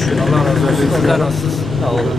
Şükür. Allah razı olsun. Sizler nasılsınız? Sağ olun.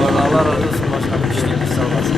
Vallahi Allah razı olsun başkanım. İşlik sağ olasın.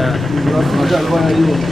Evet. Acayip bayağı iyi oldu.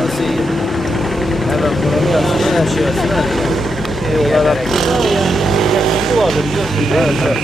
Nasıl iyi? Evet. Buranın yaşasın her şey olsun. Şey olarak bu vardı biliyorsunuz. Evet, evet.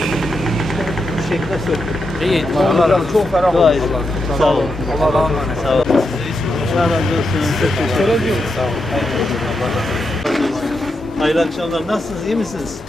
Bu şekilde söktük. İyi. Allah razı olsun. Çok ferah oldu. Allah- Sağ olun. Allah'a emanet. Sağ olun. Allah razı olsun. Sağ olun. Hayırlı akşamlar. Nasılsınız? İyi misiniz?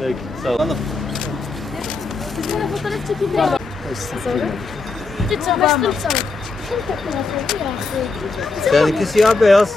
Peki. Sağ olun. Hanım. Sizinle fotoğraf çekeceğim. Lütfen başka bir soru. Kim ya? Seninki siyah beyaz.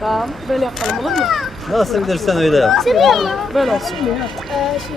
Tamam, böyle yapalım olur mu? Nasıl bilirsen öyle yap. Seviyor mu? Böyle olsun mu? Ee, şey.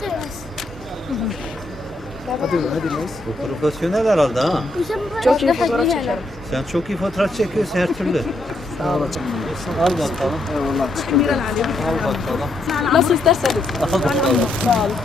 Biraz. Hadi hadi neyse. Bu profesyonel herhalde ha. Çok iyi fotoğraf çekerim. Sen çok iyi fotoğraf çekiyorsun her türlü. Sağ olun. Al bakalım. Eyvallah. Al bakalım. Nasıl isterseniz. Al bakalım. Sağ olun.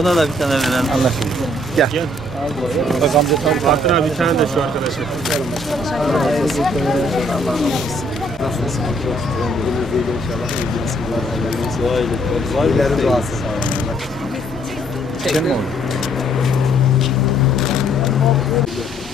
Ona da bir tane verelim. Allah Fatih abi bir tane de şu arkadaşa. Dua edin. Var mı? İleri duası.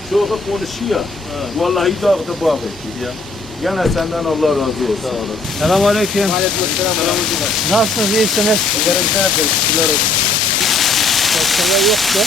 Çok konuşuyor. Vallahi dağda bağ ya. Gene senden Allah razı olsun. Selamun Aleyküm. Nasılsınız? İyisiniz? Başkaları yoktu.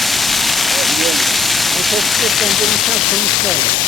Bu tespit penceresinden sonuçlar. Yani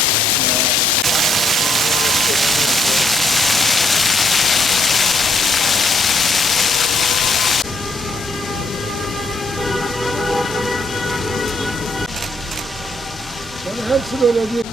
hepsi böyle değil.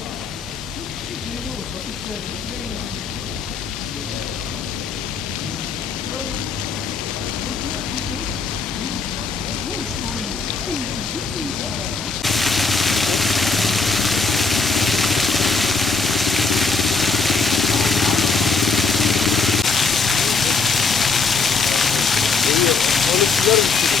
Hadi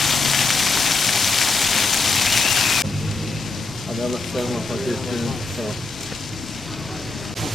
Allah muvaffak etsin. Sağ ol.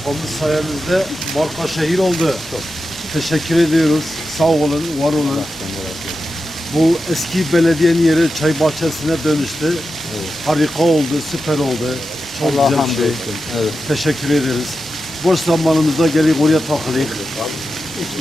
Oldu sayenizde marka şehir oldu. Teşekkür ediyoruz. Sağ olun, var olun. Bu eski belediyenin yeri çay bahçesine dönüştü. Harika oldu, süper oldu. Çok Allah güzel bir şey. Evet. Teşekkür ederiz. Boş zamanımızda gelip oraya takılıyık.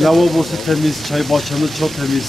Lavabosu temiz, çay bahçemiz çok temiz.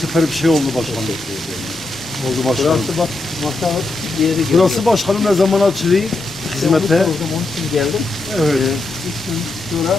Süper bir şey oldu başkanım. Oldu başkanım. Burası bak masa yeri gibi. Burası başkanım ne zaman açılıyor? Hizmete. Onun için geldim. Evet. Ee, üç gün sonra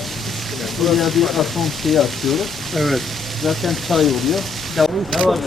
buraya bir atom şeyi atıyoruz. Evet. Zaten çay oluyor. Ne var?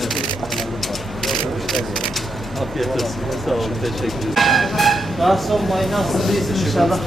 Afiyet olsun. Sağ olun. Teşekkür ederim. Olmayın. Nasılsınız? İyisiniz inşallah.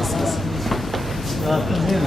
Rahatsız değil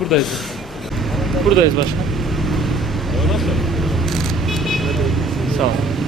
Buradayız. Buradayız başkan. Sağ ol.